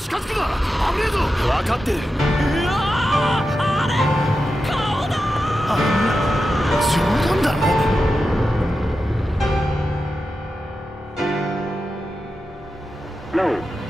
近づくな。危ねえぞ。分かってる。うわあれ顔だあ冗談だろ。なお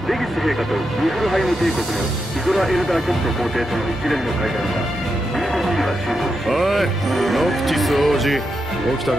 レギス陛下とニフルハイム帝国のイゾラ・エルダーキャット皇帝との一連の会談が。終了しおいノクティス王子。起きたか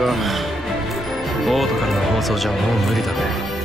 オートからの放送じゃもう無理だべ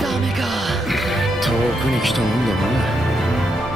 ダメか。遠くに来たもんだな。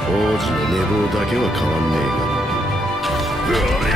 王子の寝坊だけは変わんねえが。うりゃ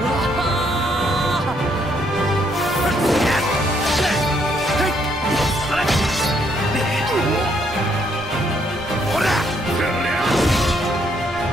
うわ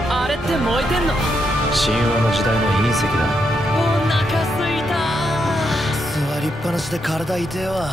あれって燃えてんの？神話の時代の隕石だた座りっぱなしで体痛えわ。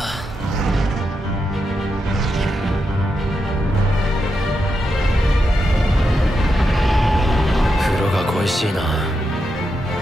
風呂が恋しいな。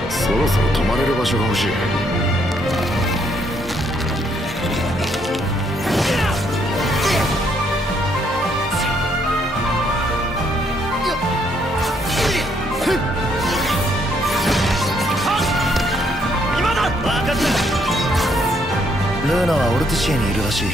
そろそろ泊まれる場所が欲しい。ルーナはオルティシエにいるらしい。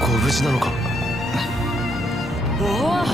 ご無事なのか？おお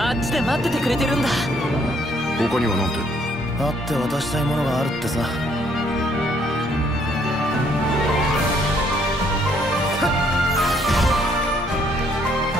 あっちで待っててくれてるんだ。他にはなんて？会って渡したいものがあるってさ。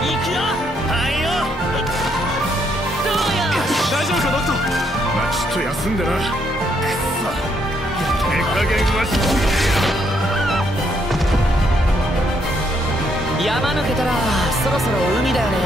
行くよはいよどうや大丈夫かノクトまあちょっと休んでな。くそ。手加減は山抜けたらそろそろ海だよね。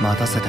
待たせて。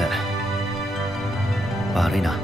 悪いな。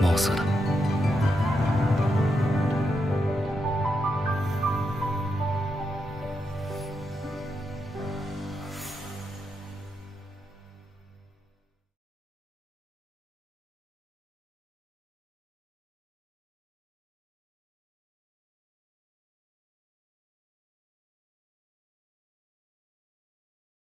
もうすぐだ。